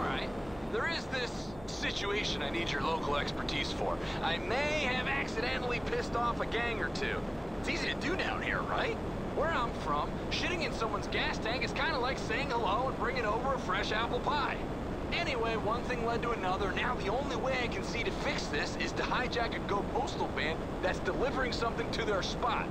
All right. There is this situation I need your local expertise for. I may have accidentally pissed off a gang or two. It's easy to do down here, right? Where I'm from, shitting in someone's gas tank is kind of like saying hello and bringing over a fresh apple pie. Anyway, one thing led to another. Now the only way I can see to fix this is to hijack a Go Postal van that's delivering something to their spot.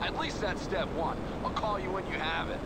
At least that's step one. I'll call you when you have it.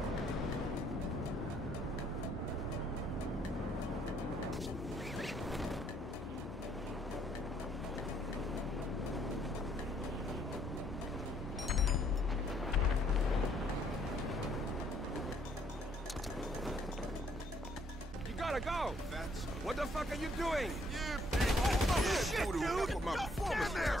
Gotta go! That's What the fuck are you doing? yeah, oh, oh, oh, shit, oh, dude. Help with my performance there.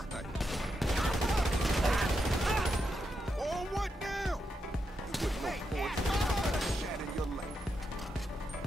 Oh, what now? You with no points. Shatter your life.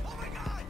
Oh my God!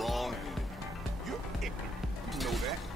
Wrong. You're ignorant. You know that.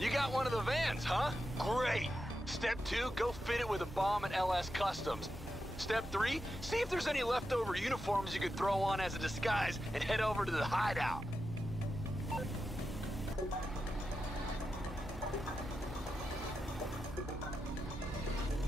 You got one of the vans, huh? Great. Step two, go fit it with a bomb at LS Customs. Step three, see if there's any leftover uniforms you could throw on as a disguise and head over to the hideout.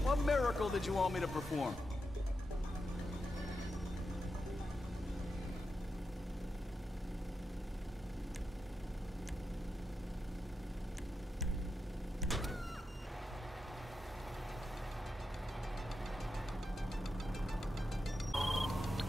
What miracle did you want me to perform?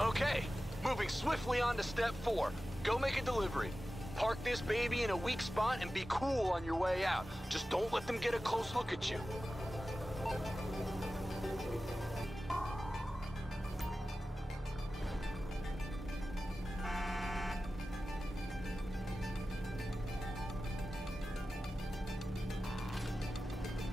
Okay, moving swiftly on to step four. Go make a delivery. Park this baby in a weak spot and be cool on your way out. Just don't let them get a close look at you.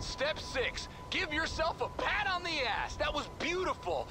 Step six, give yourself a pat on the ass. That was beautiful.